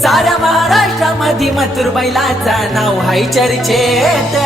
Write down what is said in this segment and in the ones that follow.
साऱ्या महाराष्ट्रामध्ये मथुरबाईलाचा नाव हाय चर्चेत.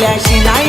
Lashy Night.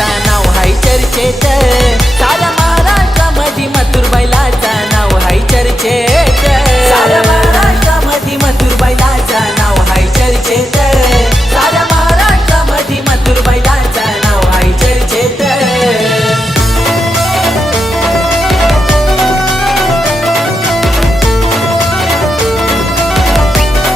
नाव हाय चर्चेत.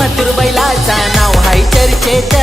मथुर बैलाचा नाव हाय चर्चेत